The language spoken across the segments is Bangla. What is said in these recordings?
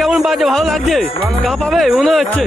কেমন বাজে? ভালো লাগছে? কাঁপাবে মনে হচ্ছে।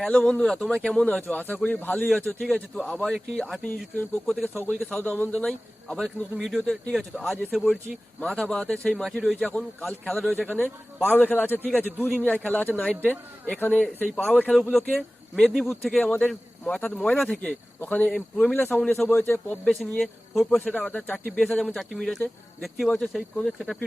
হ্যালো বন্ধুরা, তোমরা কেমন আছো? আশা করি ভালোই আছো, ঠিক আছে? তো আবার একটি আপনি ইউটিউবের পক্ষ থেকে সকলকে স্বাগত, আমন্ত্রণ জানাই। আবার একটি নতুন ভিডিওতে, ঠিক আছে? তো আজ এসে বলছি মাথা বাড়াতে, সেই মাঠে রয়েছে এখন, কাল খেলা রয়েছে এখানে। পাওয়ার খেলা আছে, ঠিক আছে? দুদিন আর খেলা আছে নাইট ডে এখানে সেই পাওয়ার খেলা উপলক্ষে মেদিনীপুর থেকে আমাদের অর্থাৎ ময়না থেকে ওখানে প্রমিলা সাউন্ড এসব রয়েছে পপ বেস নিয়ে ফোর ফোর সেটা অর্থাৎ চারটি বেস আছে এবং চারটি মিট আছে। দেখতেই পাচ্ছ সেই কোন সেটআপটি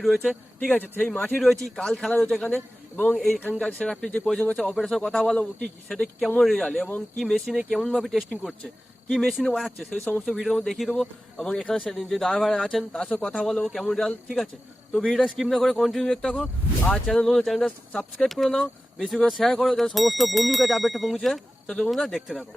রয়েছে। ঠিক আছে, সেই মাঠে রয়েছি, কাল খেলা রয়েছে এখানে এবং এইখানকার সেটআপটি যে প্রয়োজন হচ্ছে অপারেশন কথা বলো কি, সেটা কেমন রেজাল্ট এবং কি মেশিনে কেমনভাবে টেস্টিং করছে, কি মেশিনে বাজাচ্ছে, সেই সমস্ত ভিডিওর মধ্যে দেখিয়ে দেবো এবং এখানে যে দাদা আছেন, তার সাথে কথা বলো কেমন রেজাল্ট ঠিক আছে? তো ভিডিওটা স্কিপ না করে কন্টিনিউ দেখতে থাকো। আর চ্যানেল চ্যানেলটা সাবস্ক্রাইব করে নাও। বেশি করে শেয়ার করো যাতে সমস্ত বন্ধুর কাছে আপডেটটা পৌঁছে তাহলে তোমরা দেখতে থাকো।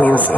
মিউজিক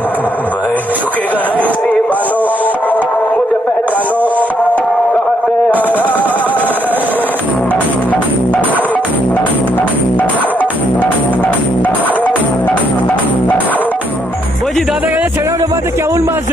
বলছি দাদা কাছে ছেড়ে বাদে কেমন মাছ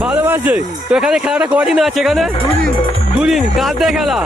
বাজছে তো এখানে খেলাটা কদিন আছে এখানে? দুদিন। কাল থেকে খেলা?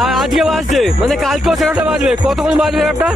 আর আজকে বাজছে। মানে কালকেও সেরাটা বাজবে। কতক্ষণ বাজবে এগারোটা।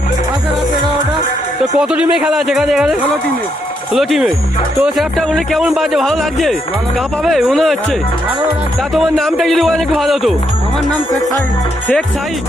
তো কত টিমে খেলা আছে এখানে এখানে? টিমে। হলো টিমে। তো সেরাটা মানে কেমন বাজছে ভালো লাগছে? কা পাবে? মনে হচ্ছে। তা তোমার নামটা যদি একটু ভালো হতো। আমার নাম শেখ সাহেব শেখ সাইদ।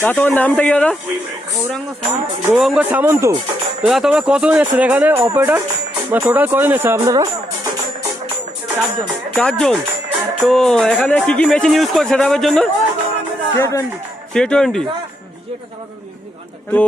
তা তোমার নামটা কি দাদা? গৌরাঙ্গ সামন্ত। তো দাদা তোমরা কতজন এসছেন এখানে অপারেটার মানে টোটাল কজন এসছেন আপনারা? চারজন। চারজন তো এখানে কি কি মেশিন ইউজ করছে সেটার জন্য? সে টোয়েন্টি তো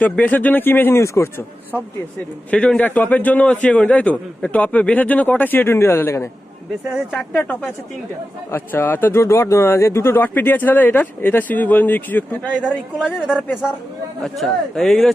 তো বেসের জন্য কি মেশিন ইউজ করছ? সব সে টোয়েন্টি আর টপের জন্য সি টোয়েন্টি তাই তো? টপে বেসের জন্য কটা সি টোয়েন্টি আছে এখানে? বেশি আছে চারটে টপে আছে তিনটে। আচ্ছা তো দু- ডট যে দুটো ডট পেটি আছে তাহলে এটার? এটা শুধু বলেন যে কিছু একটু। এটা এধারে ইকুয়ালাইজার এধারে প্রেসার আচ্ছা এইগুলো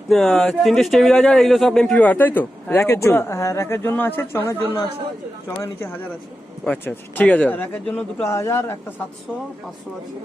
তিনটে স্টেবিলাইজার এগুলো সব এমপি তাই তো? র্যাকের জন্য? হ্যাঁ র্যাকের জন্য আছে চঙের জন্য আছে চঙের নিচে হাজার আছে। আচ্ছা আচ্ছা ঠিক আছে র্যাকের জন্য দুটো হাজার একটা সাতশো পাঁচশো আছে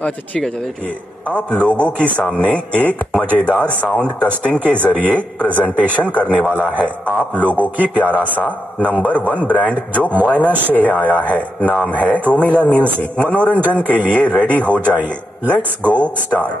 আচ্ছা ঠিক আছে তাই ये आप लोगों की सामने एक मजेदार साउंड टेस्टिंग के जरिए प्रेजेंटेशन करने वाला है आप लोगों की प्यारा सा नंबर वन ब्रांड जो मोयना से आया है नाम है रोमिला म्यूजिक मनोरंजन के लिए रेडी हो जाइए लेट्स गो स्टार्ट